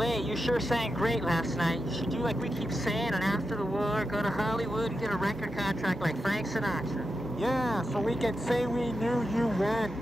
Clay, you sure sang great last night. You should do like we keep saying, and after the war, go to Hollywood and get a record contract like Frank Sinatra. Yeah, so we can say we knew you when.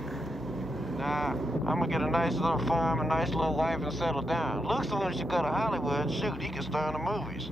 Nah, I'm gonna get a nice little farm, a nice little life, and settle down. Luke's the one who should go to Hollywood. Shoot, he can star in the movies.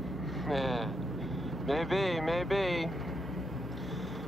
Yeah, maybe, maybe.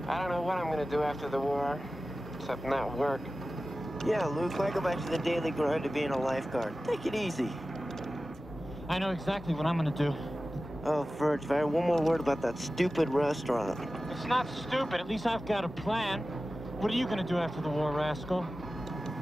I don't know what I'm gonna do after the war, except not work. Yeah, Luke, why go back to the daily grind of being a lifeguard? Take it easy. I know exactly what I'm gonna do. Oh, Verge, if I had one more word about that stupid restaurant. It's not stupid. At least I've got a plan. What are you gonna do after the war, rascal?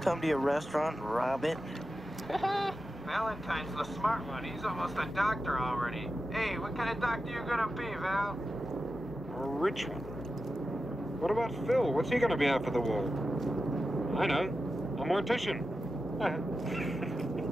Come to your restaurant and rob it. Valentine's the smart one. He's almost a doctor already. Hey, what kind of doctor you gonna be, Val? A rich one. What about Phil? What's he gonna be after the war? I know. A mortician.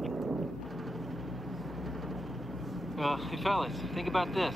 Hey fellas, think about this.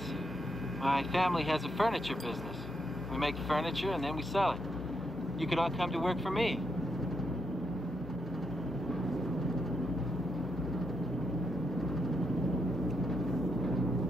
My family has a furniture business. We make furniture and then we sell it. You could all come to work for me.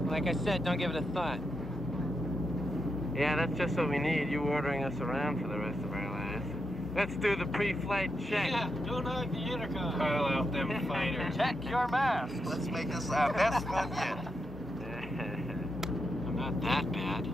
Like I said, don't give it a thought. Yeah, that's just what we need, you ordering us around for the rest of our lives. Let's do the pre-flight check. Yeah, don't hug the intercom. Call out them fighters. Check your masks. Let's make this our best one yet. I'm not that bad.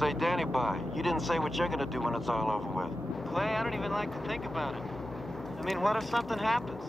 Say, Danny Boy, you didn't say what you're gonna do when it's all over with. Clay, I don't even like to think about it. I mean, what if something happens?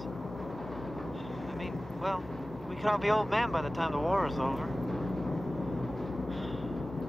I mean, well, we could all be old men by the time the war is over.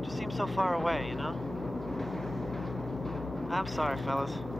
It just seems so far away, you know? I'm sorry, fellas.